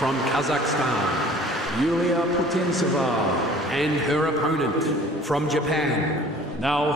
from Kazakhstan, Yulia Putintseva. and her opponent from Japan, Nao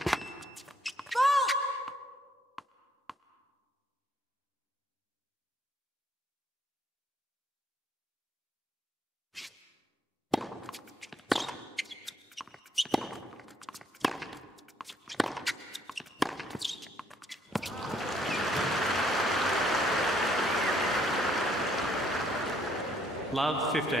Love 15.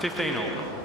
Fifteen all.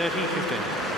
Thirty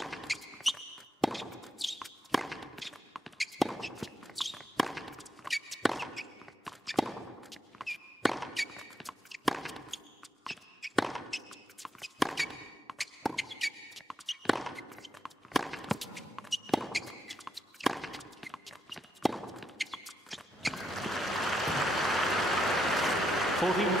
fifteen.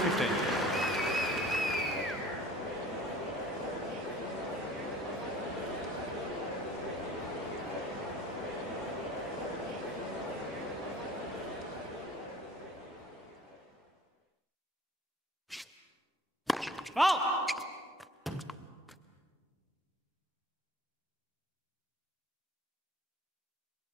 Fourteen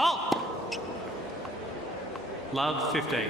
Ball! Love 15.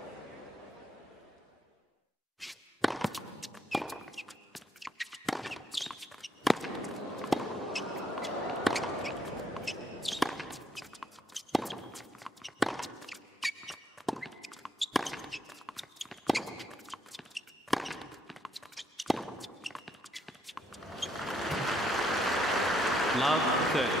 Love 30.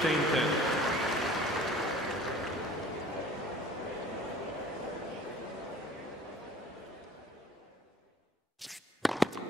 15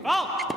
30.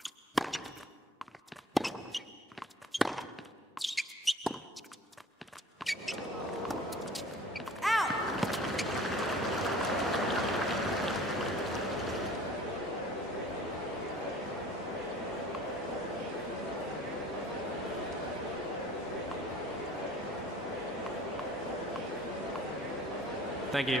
Thank you.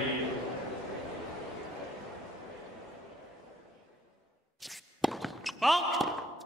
Ball.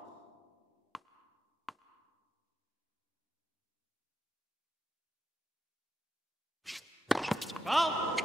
Ball.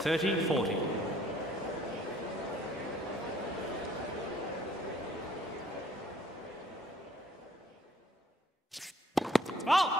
30 40. Ball.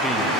chiquillos.